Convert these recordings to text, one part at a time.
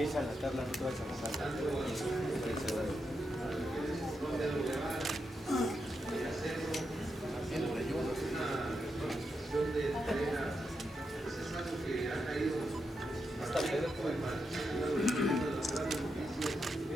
Empieza la tabla, no te vas a mojar.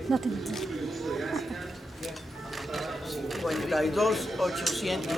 No te 52 800.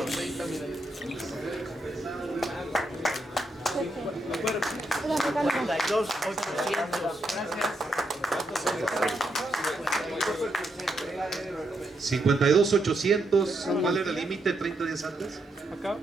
Espérame, calma. 52 800. 52 800, ¿cuál era el límite 30 días antes? Acá.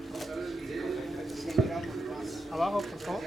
Abajo, por favor.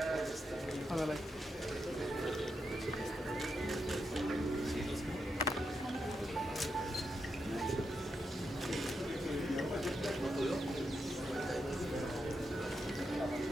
Ándale.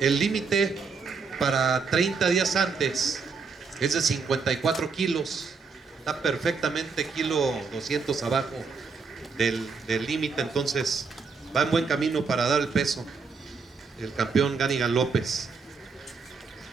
El límite para 30 días antes es de 54 kilos. Está perfectamente kilo 200 abajo del límite, entonces va en buen camino para dar el peso. El campeón Ganigan López.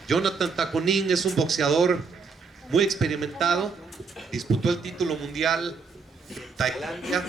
Jonathan Taconín es un boxeador muy experimentado. Disputó el título mundial en Tailandia.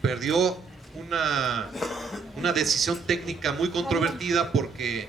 Perdió una, una decisión técnica muy controvertida porque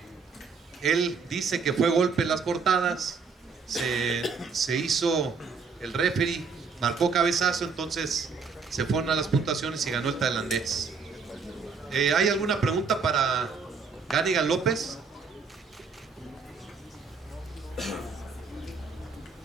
él dice que fue golpe en las portadas. Se, se hizo el referee, marcó cabezazo, entonces se fueron a las puntuaciones y ganó el tailandés. Eh, ¿Hay alguna pregunta para Ganigan López?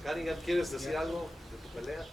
Ganigan, ¿quieres decir algo de tu pelea?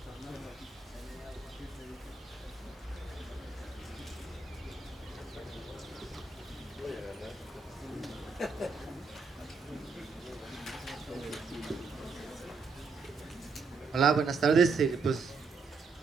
Hola, buenas tardes. Eh, pues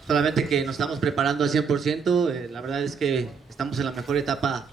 solamente que nos estamos preparando al 100%. eh, la verdad es que estamos en la mejor etapa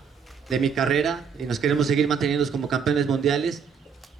de mi carrera y nos queremos seguir manteniendo como campeones mundiales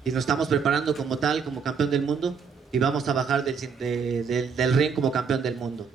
y nos estamos preparando como tal, como campeón del mundo y vamos a bajar del, de- del, del ring como campeón del mundo.